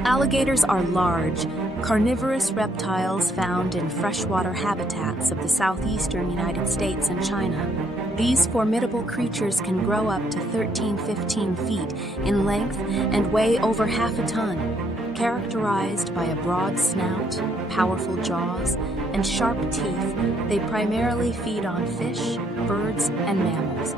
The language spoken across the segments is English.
Alligators are large, carnivorous reptiles found in freshwater habitats of the southeastern United States and China. These formidable creatures can grow up to 13 15 feet in length and weigh over half a ton. Characterized by a broad snout, powerful jaws, and sharp teeth, they primarily feed on fish, birds, and mammals.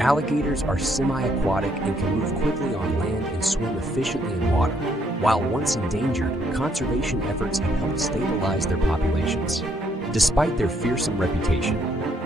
Alligators are semi-aquatic and can move quickly on land and swim efficiently in water. While once endangered, conservation efforts have helped stabilize their populations. Despite their fearsome reputation,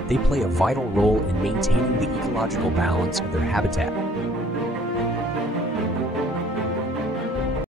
they play a vital role in maintaining the ecological balance of their habitat